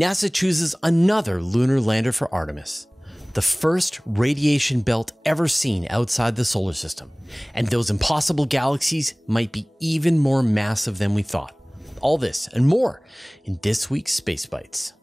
NASA chooses another lunar lander for Artemis, the first radiation belt ever seen outside the solar system. And those impossible galaxies might be even more massive than we thought. All this and more in this week's Space Bites.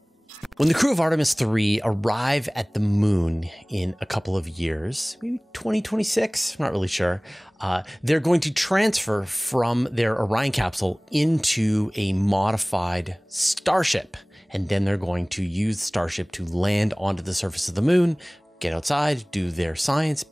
When the crew of Artemis 3 arrive at the moon in a couple of years, maybe 2026, I'm not really sure, uh, they're going to transfer from their Orion capsule into a modified Starship. And then they're going to use Starship to land onto the surface of the moon, get outside, do their science,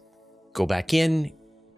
go back in,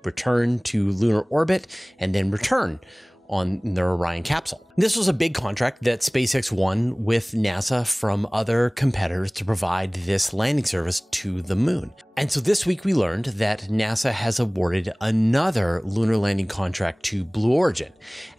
return to lunar orbit, and then return on their Orion capsule. This was a big contract that SpaceX won with NASA from other competitors to provide this landing service to the moon. And so this week we learned that NASA has awarded another lunar landing contract to Blue Origin.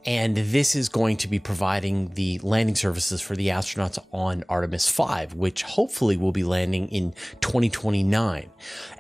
And this is going to be providing the landing services for the astronauts on Artemis 5, which hopefully will be landing in 2029.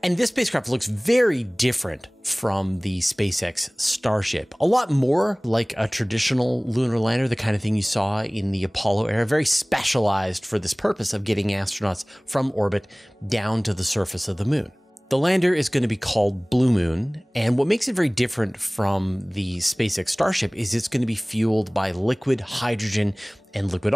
And this spacecraft looks very different from the SpaceX Starship. A lot more like a traditional lunar lander, the kind of thing you saw in the Apollo era, very specialized for this purpose of getting astronauts from orbit down to the surface of the moon. The lander is going to be called Blue Moon, and what makes it very different from the SpaceX Starship is it's going to be fueled by liquid hydrogen and liquid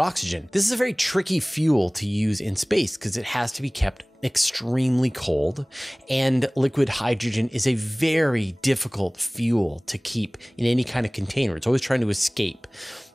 oxygen. This is a very tricky fuel to use in space because it has to be kept extremely cold, and liquid hydrogen is a very difficult fuel to keep in any kind of container. It's always trying to escape.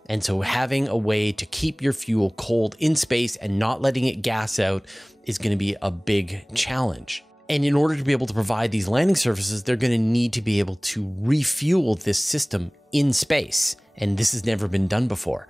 And so having a way to keep your fuel cold in space and not letting it gas out is going to be a big challenge. And in order to be able to provide these landing services, they're going to need to be able to refuel this system in space. And this has never been done before.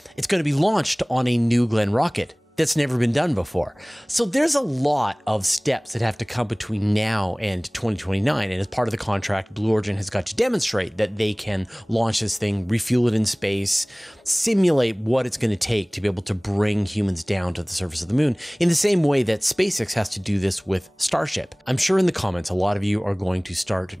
It's going to be launched on a New Glenn rocket that's never been done before. So there's a lot of steps that have to come between now and 2029. And as part of the contract, Blue Origin has got to demonstrate that they can launch this thing, refuel it in space, simulate what it's going to take to be able to bring humans down to the surface of the moon in the same way that SpaceX has to do this with Starship. I'm sure in the comments, a lot of you are going to start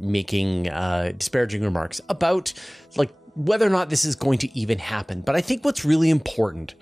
making uh, disparaging remarks about like whether or not this is going to even happen. But I think what's really important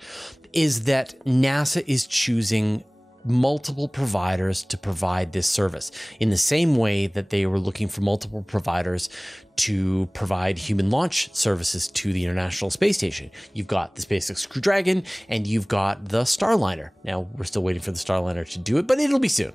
is that NASA is choosing multiple providers to provide this service in the same way that they were looking for multiple providers to provide human launch services to the International Space Station. You've got the SpaceX Crew Dragon and you've got the Starliner. Now, we're still waiting for the Starliner to do it, but it'll be soon.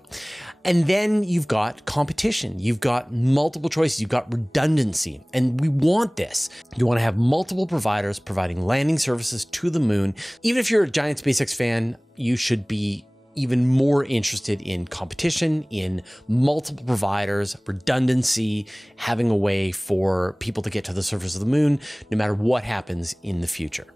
And then you've got competition. You've got multiple choices. You've got redundancy. And we want this. You want to have multiple providers providing landing services to the moon. Even if you're a giant SpaceX fan, you should be even more interested in competition, in multiple providers, redundancy, having a way for people to get to the surface of the moon, no matter what happens in the future.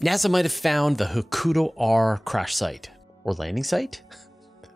NASA might have found the Hakuto R crash site or landing site.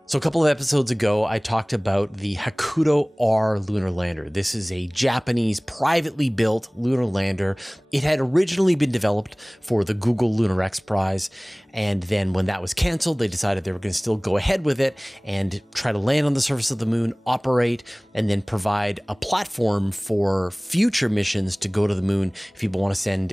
So, a couple of episodes ago, I talked about the Hakuto R lunar lander. This is a Japanese privately built lunar lander. It had originally been developed for the Google Lunar X Prize and then when that was canceled, they decided they were going to still go ahead with it and try to land on the surface of the moon, operate, and then provide a platform for future missions to go to the moon if people want to send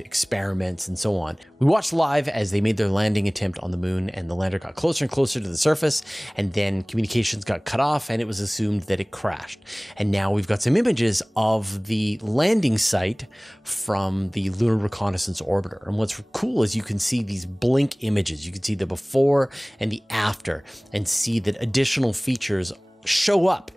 experiments and so on. We watched live as they made their landing attempt on the moon and the lander got closer and closer to the surface and then communications got cut off and it was assumed that it crashed. And now we've got some images of the landing site from the Lunar Reconnaissance Orbiter. And what's cool is you can see these blink images You can see the before and the after and see that additional features show up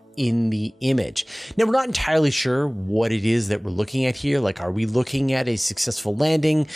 in the image. Now, we're not entirely sure what it is that we're looking at here. Like, are we looking at a successful landing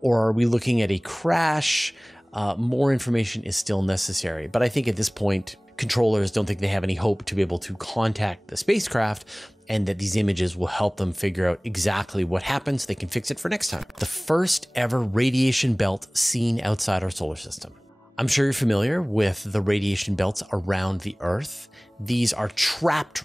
or are we looking at a crash? Uh, more information is still necessary. But I think at this point, controllers don't think they have any hope to be able to contact the spacecraft and that these images will help them figure out exactly what happens. So they can fix it for next time. The first ever radiation belt seen outside our solar system. I'm sure you're familiar with the radiation belts around the Earth. These are trapped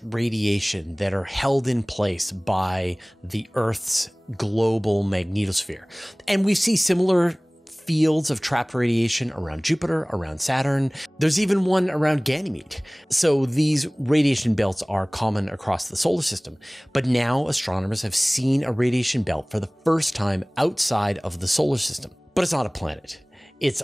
radiation that are held in place by the Earth's global magnetosphere. And we see similar fields of trapped radiation around Jupiter, around Saturn. There's even one around Ganymede. So these radiation belts are common across the solar system. But now astronomers have seen a radiation belt for the first time outside of the solar system. But it's not a planet. it's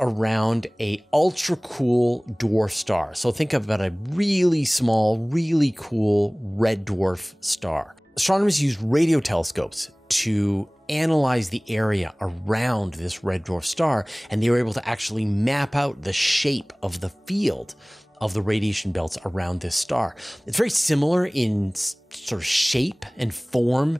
around a ultra cool dwarf star. So think about a really small, really cool red dwarf star. Astronomers use radio telescopes to analyze the area around this red dwarf star, and they were able to actually map out the shape of the field of the radiation belts around this star. It's very similar in sort of shape and form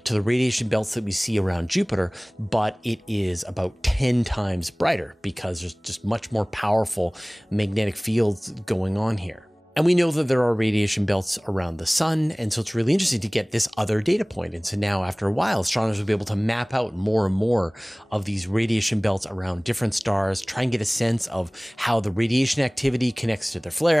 to the radiation belts that we see around Jupiter, but it is about 10 times brighter because there's just much more powerful magnetic fields going on here. And we know that there are radiation belts around the sun, and so it's really interesting to get this other data point. And so now, after a while, astronomers will be able to map out more and more of these radiation belts around different stars, try and get a sense of how the radiation activity connects to their flare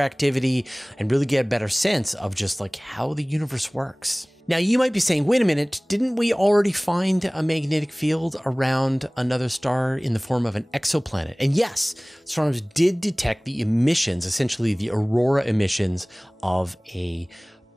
activity, and really get a better sense of just like how the universe works. Now, you might be saying, wait a minute, didn't we already find a magnetic field around another star in the form of an exoplanet? And yes, astronomers did detect the emissions, essentially the aurora emissions of a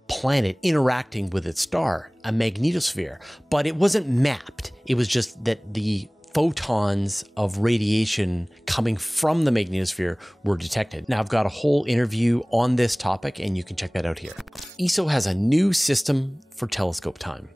planet interacting with its star, a magnetosphere, but it wasn't mapped. It was just that the photons of radiation coming from the magnetosphere were detected. Now, I've got a whole interview on this topic, and you can check that out here. ESO has a new system for telescope time.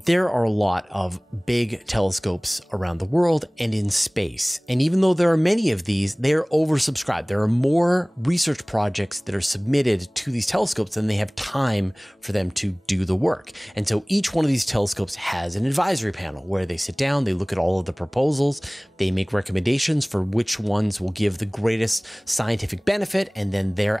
There are a lot of big telescopes around the world and in space. And even though there are many of these, they are oversubscribed. There are more research projects that are submitted to these telescopes than they have time for them to do the work. And so each one of these telescopes has an advisory panel where they sit down, they look at all of the proposals, they make recommendations for which ones will give the greatest scientific benefit, and then their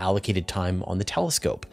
allocated time on the telescope.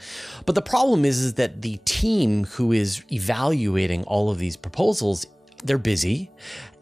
But the problem is, is that the team who is evaluating all of these proposals, they're busy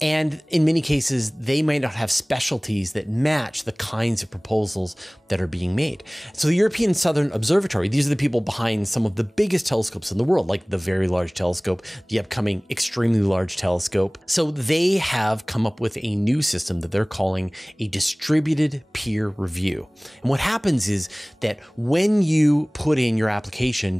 and in many cases, they might not have specialties that match the kinds of proposals that are being made. So the European Southern Observatory, these are the people behind some of the biggest telescopes in the world, like the Very Large Telescope, the upcoming Extremely Large Telescope. So they have come up with a new system that they're calling a distributed peer review. And what happens is that when you put in your application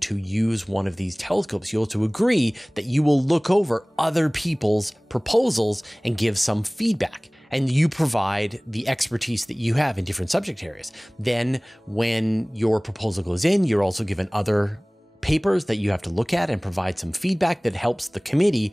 to use one of these telescopes, you also agree that you will look over other people's proposals and give some feedback. And you provide the expertise that you have in different subject areas. Then, when your proposal goes in, you're also given other papers that you have to look at and provide some feedback that helps the committee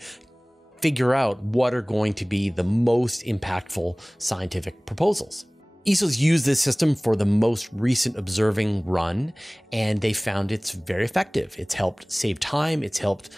figure out what are going to be the most impactful scientific proposals. ESO's used this system for the most recent observing run, and they found it's very effective. It's helped save time, it's helped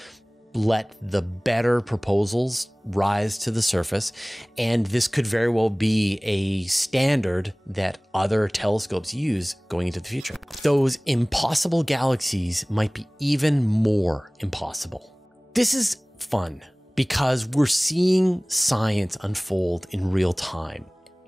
let the better proposals rise to the surface. And this could very well be a standard that other telescopes use going into the future. Those impossible galaxies might be even more impossible. This is fun because we're seeing science unfold in real time,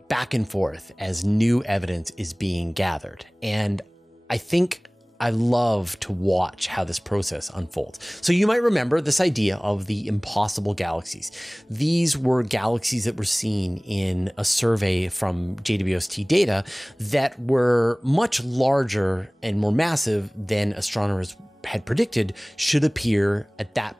back and forth as new evidence is being gathered. And I think I love to watch how this process unfolds. So you might remember this idea of the impossible galaxies. These were galaxies that were seen in a survey from JWST data that were much larger and more massive than astronomers had predicted should appear at that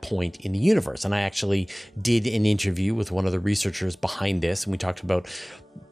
point in the universe. And I actually did an interview with one of the researchers behind this, and we talked about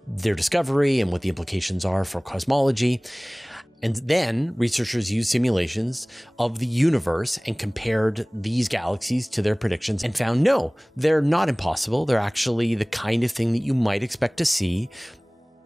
their discovery and what the implications are for cosmology. And then researchers used simulations of the universe and compared these galaxies to their predictions and found no, they're not impossible. They're actually the kind of thing that you might expect to see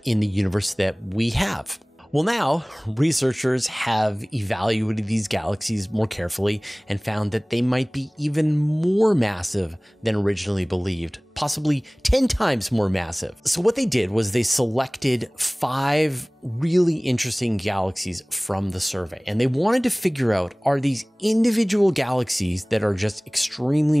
in the universe that we have. Well, now researchers have evaluated these galaxies more carefully and found that they might be even more massive than originally believed, possibly 10 times more massive. So, what they did was they selected five really interesting galaxies from the survey, and they wanted to figure out are these individual galaxies that are just extremely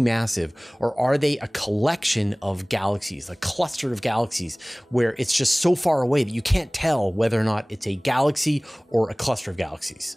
massive, or are they a collection of galaxies, a cluster of galaxies where it's just so far away that you can't tell whether or not it's a galaxy or a cluster of galaxies?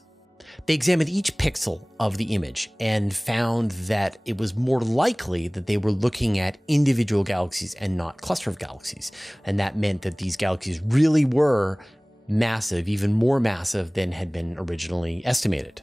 They examined each pixel of the image and found that it was more likely that they were looking at individual galaxies and not cluster of galaxies. And that meant that these galaxies really were massive, even more massive than had been originally estimated.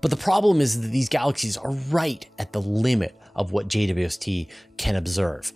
But the problem is that these galaxies are right at the limit of what JWST can observe.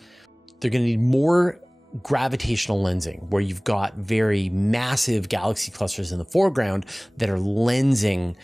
They're going to need more gravitational lensing, where you've got very massive galaxy clusters in the foreground that are lensing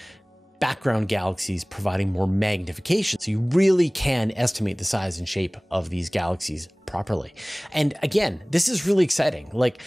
background galaxies, providing more magnification. So you really can estimate the size and shape of these galaxies properly. And again, this is really exciting. Like,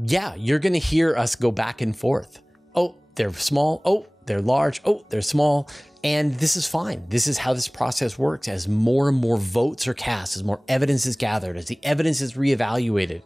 yeah, you're going to hear us go back and forth. Oh, they're small. Oh, they're large. Oh, they're small. And this is fine. This is how this process works. As more and more votes are cast, as more evidence is gathered, as the evidence is reevaluated,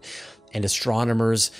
and astronomers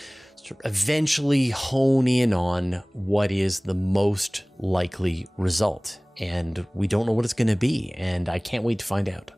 eventually hone in on what is the most likely result. And we don't know what it's going to be. And I can't wait to find out.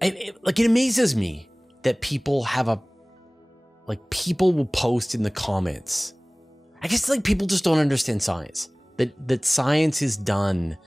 It, it, like, it amazes me that people have a, like, people will post in the comments. I guess, like, people just don't understand science. That, that science is done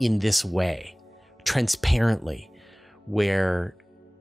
in this way, transparently, where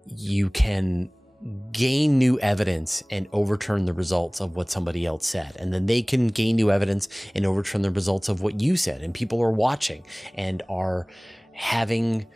you can gain new evidence and overturn the results of what somebody else said. And then they can gain new evidence and overturn the results of what you said. And people are watching and are having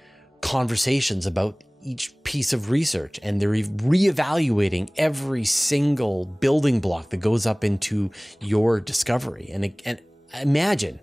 conversations about each piece of research and they're reevaluating every single building block that goes up into your discovery. And, and imagine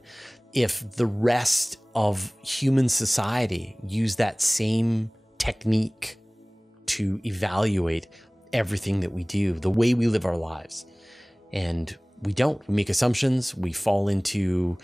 if the rest of human society use that same technique to evaluate everything that we do, the way we live our lives. And we don't. We make assumptions, we fall into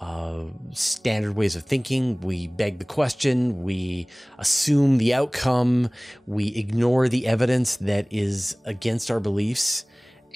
uh, standard ways of thinking, we beg the question, we assume the outcome, we ignore the evidence that is against our beliefs.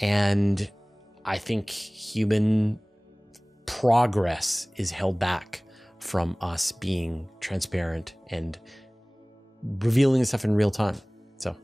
And I think human progress is held back from us being transparent and revealing stuff in real time. So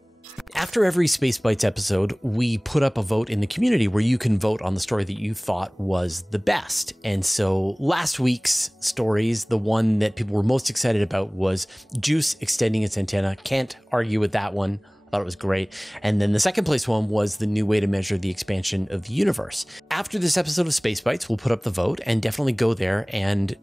after every Space Bites episode, we put up a vote in the community where you can vote on the story that you thought was the best. And so last week's stories, the one that people were most excited about was Juice extending its antenna. Can't argue with that one. I thought it was great. And then the second place one was the new way to measure the expansion of the universe. After this episode of Space Bites, we'll put up the vote and definitely go there and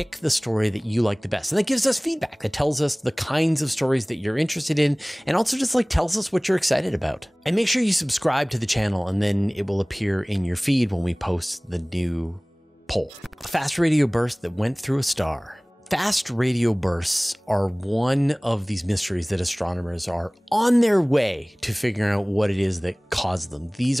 pick the story that you like the best. And that gives us feedback that tells us the kinds of stories that you're interested in and also just like tells us what you're excited about. And make sure you subscribe to the channel and then it will appear in your feed when we post the new poll. A fast radio burst that went through a star. Fast radio bursts are one of these mysteries that astronomers are on their way to figuring out what it is that caused them. These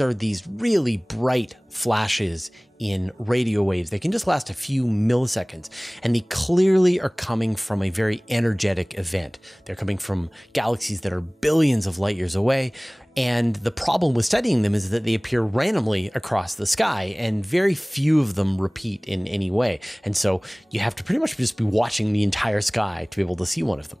are these really bright flashes in radio waves. They can just last a few milliseconds, and they clearly are coming from a very energetic event. They're coming from galaxies that are billions of light years away, and the problem with studying them is that they appear randomly across the sky and very few of them repeat in any way. And so you have to pretty much just be watching the entire sky to be able to see one of them.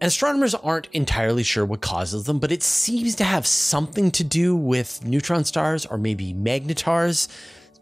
Astronomers aren't entirely sure what causes them, but it seems to have something to do with neutron stars or maybe magnetars,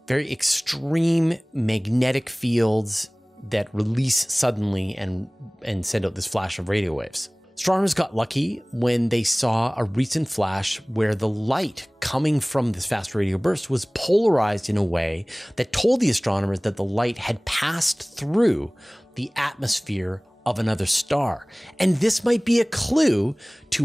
very extreme magnetic fields that release suddenly and, and send out this flash of radio waves. Astronomers got lucky when they saw a recent flash where the light coming from this fast radio burst was polarized in a way that told the astronomers that the light had passed through the atmosphere of another star. And this might be a clue to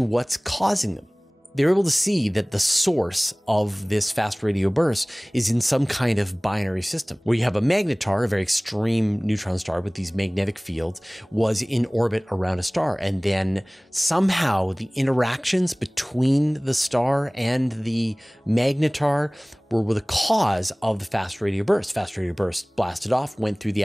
what's causing them they're able to see that the source of this fast radio burst is in some kind of binary system where you have a magnetar, a very extreme neutron star with these magnetic fields, was in orbit around a star. And then somehow the interactions between the star and the magnetar were the cause of the fast radio burst. Fast radio burst blasted off, went through the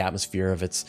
atmosphere of its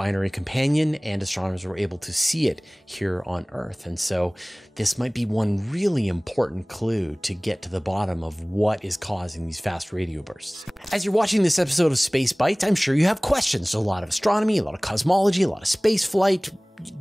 binary companion, and astronomers were able to see it here on Earth. And so this might be one really important clue to get to the bottom of what is causing these fast radio bursts. As you're watching this episode of Space Bites, I'm sure you have questions. a lot of astronomy, a lot of cosmology, a lot of space flight.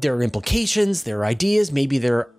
There are implications, there are ideas, maybe there are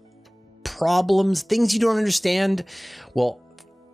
problems, things you don't understand. Well,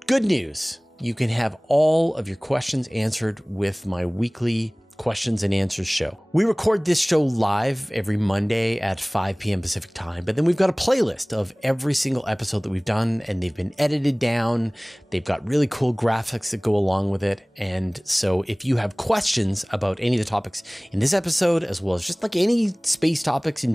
good news. You can have all of your questions answered with my weekly questions and answers show. We record this show live every Monday at 5 p.m. Pacific time, but then we've got a playlist of every single episode that we've done, and they've been edited down. They've got really cool graphics that go along with it. And so if you have questions about any of the topics in this episode, as well as just like any space topics in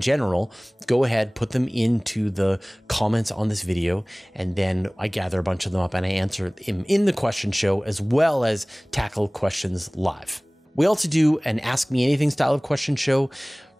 general, go ahead, put them into the comments on this video, and then I gather a bunch of them up and I answer them in the question show as well as tackle questions live. We also do an Ask Me Anything style of question show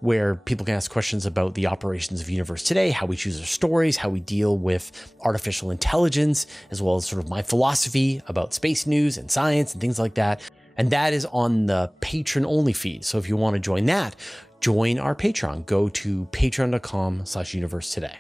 where people can ask questions about the operations of Universe today, how we choose our stories, how we deal with artificial intelligence, as well as sort of my philosophy about space news and science and things like that. And that is on the Patreon only feed. So if you want to join that, join our Patreon. Go to patreon.com slash universe today.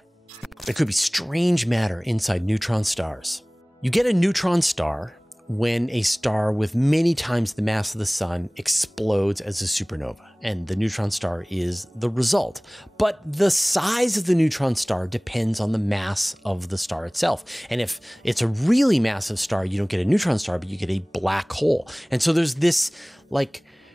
There could be strange matter inside neutron stars. You get a neutron star when a star with many times the mass of the sun explodes as a supernova, and the neutron star is the result. But the size of the neutron star depends on the mass of the star itself. And if it's a really massive star, you don't get a neutron star, but you get a black hole. And so there's this like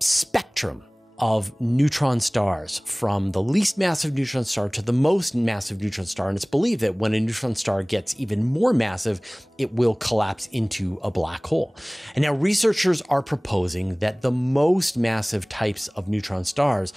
spectrum of neutron stars from the least massive neutron star to the most massive neutron star. And it's believed that when a neutron star gets even more massive, it will collapse into a black hole. And now researchers are proposing that the most massive types of neutron stars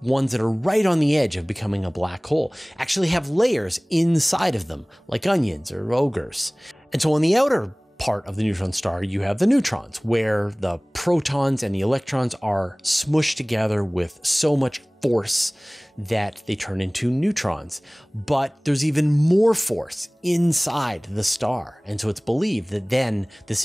ones that are right on the edge of becoming a black hole actually have layers inside of them, like onions or ogres. And so on the outer part of the neutron star, you have the neutrons, where the protons and the electrons are smushed together with so much force that they turn into neutrons. But there's even more force inside the star. And so it's believed that then this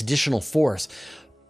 additional force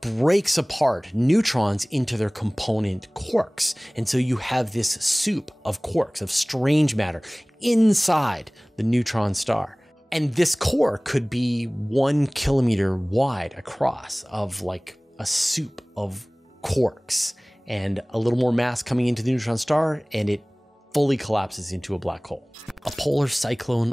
breaks apart neutrons into their component quarks. And so you have this soup of quarks, of strange matter inside the neutron star. And this core could be one kilometer wide across of like a soup of quarks and a little more mass coming into the neutron star and it fully collapses into a black hole. A polar cyclone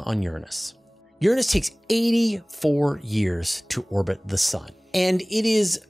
on Uranus. Uranus takes 84 years to orbit the sun and it is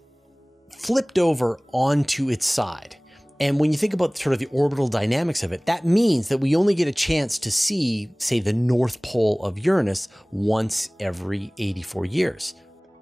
flipped over onto its side. And when you think about sort of the orbital dynamics of it, that means that we only get a chance to see, say, the North Pole of Uranus once every 84 years.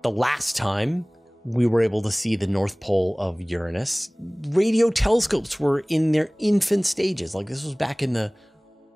The last time we were able to see the North Pole of Uranus, radio telescopes were in their infant stages. Like this was back in the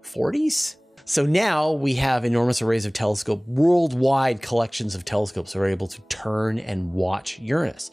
40s. So now we have enormous arrays of telescope, worldwide collections of telescopes that are able to turn and watch Uranus.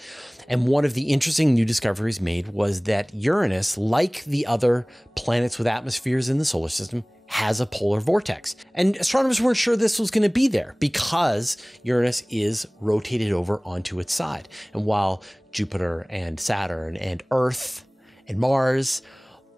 And one of the interesting new discoveries made was that Uranus, like the other planets with atmospheres in the solar system, has a polar vortex. And astronomers weren't sure this was going to be there because Uranus is rotated over onto its side. And while Jupiter and Saturn and Earth and Mars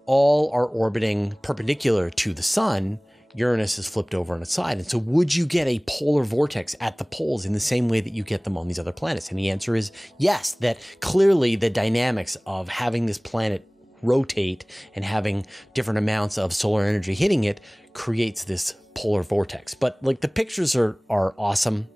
all are orbiting perpendicular to the sun, Uranus is flipped over on its side. And so, would you get a polar vortex at the poles in the same way that you get them on these other planets? And the answer is yes, that clearly the dynamics of having this planet rotate and having different amounts of solar energy hitting it creates this polar vortex. But like the pictures are, are awesome.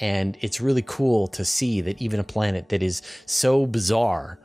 And it's really cool to see that even a planet that is so bizarre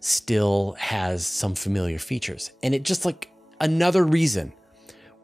still has some familiar features. And it just like another reason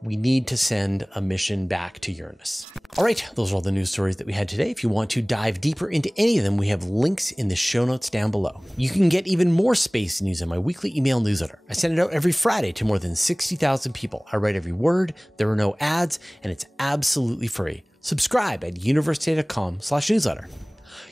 we need to send a mission back to Uranus. All right, those are all the news stories that we had today. If you want to dive deeper into any of them, we have links in the show notes down below. You can get even more space news in my weekly email newsletter. I send it out every Friday to more than 60,000 people. I write every word, there are no ads, and it's absolutely free. Subscribe at universetoday.com slash newsletter.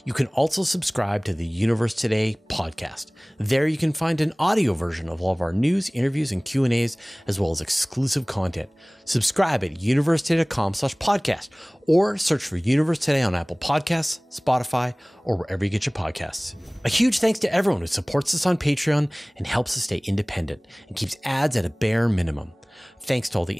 You can also subscribe to the Universe Today podcast. There you can find an audio version of all of our news, interviews, and Q&As, as well as exclusive content. Subscribe at universetoday.com slash podcast or search for Universe Today on Apple Podcasts, Spotify, or wherever you get your podcasts. A huge thanks to everyone who supports us on Patreon and helps us stay independent and keeps ads at a bare minimum. Thanks to all the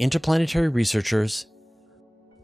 interplanetary researchers,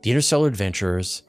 the interstellar adventurers,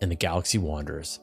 and the galaxy wanderers.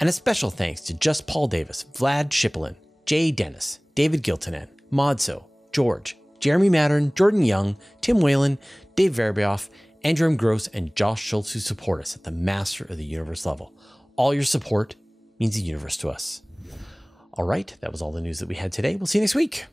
And a special thanks to Just Paul Davis, Vlad Shipplin, Jay Dennis, David Giltonan, Modso, George, Jeremy Mattern, Jordan Young, Tim Whalen, Dave Verbeoff, Andrew. Gross, and Josh Schultz who support us at the Master of the Universe level. All your support means the universe to us. All right, that was all the news that we had today. We'll see you next week.